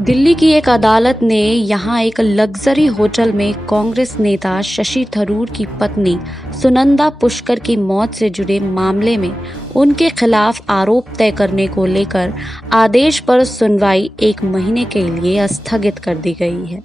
दिल्ली की एक अदालत ने यहाँ एक लग्जरी होटल में कांग्रेस नेता शशि थरूर की पत्नी सुनंदा पुष्कर की मौत से जुड़े मामले में उनके खिलाफ आरोप तय करने को लेकर आदेश पर सुनवाई एक महीने के लिए स्थगित कर दी गई है।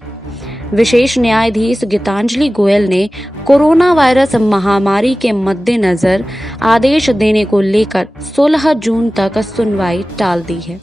विशेष न्यायाधीश गीतांजलि गोयल ने कोरोना वायरस महामारी के मद्देनजर आदेश देने को लेकर 16 जून तक सुनवाई टाल दी है।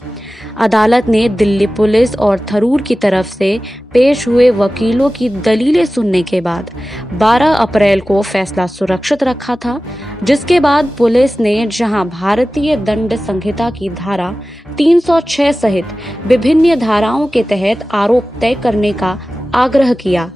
अदालत ने दिल्ली पुलिस और थरूर की तरफ़ से पेश हुए वकीलों की दलीलें सुनने के बाद 12 अप्रैल को फैसला सुरक्षित रखा था, जिसके बाद पुलिस ने जहाँ भारतीय दंड संहिता की धारा 306 सहित विभिन्न धाराओं के तहत आरोप तय करने का आग्रह किया।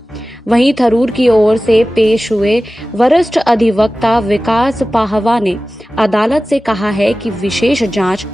वहीं थरूर की ओर से पेश हुए वरिष्ठ अधिवक्ता विकास पाहवा ने अदालत से कहा है कि विशेष जाँच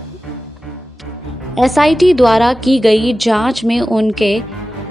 एसआईटी द्वारा की गई जाँच में उनके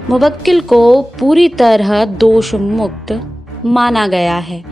मुवक्किल को पूरी तरह दोष मुक्त माना गया है।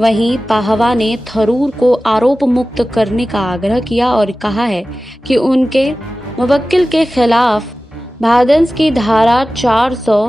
वहीं पाहवा ने थरूर को आरोप मुक्त करने का आग्रह किया और कहा है कि उनके मुवक्किल के खिलाफ भादंस की धारा चार सौ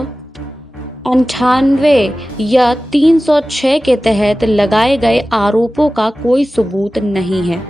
अंठानवे या 306 के तहत लगाए गए आरोपों का कोई सबूत नहीं है।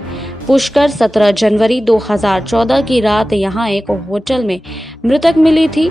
पुष्कर 17 जनवरी 2014 की रात यहाँ एक होटल में मृतक मिली थी।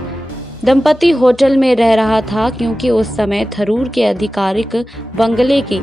दंपति होटल में रह रहा था क्योंकि उस समय थरूर के आधिकारिक बंगले की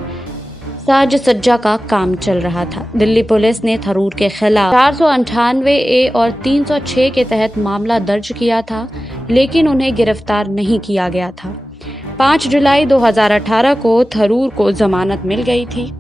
साज सज्जा का काम चल रहा था। दिल्ली पुलिस ने थरूर के खिलाफ चार सौ अंठानवे ए और 306 के तहत मामला दर्ज किया था, लेकिन उन्हें गिरफ़्तार नहीं किया गया था। 5 जुलाई 2018 को थरूर को जमानत मिल गई थी।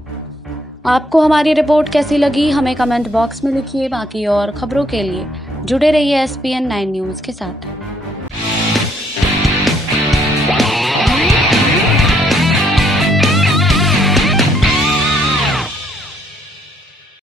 आपको हमारी रिपोर्ट कैसी लगी? हमें कमेंट बॉक्स में लिखिए। बाकी और खबरों के लिए जुड़े रहिए S P N nine news के साथ।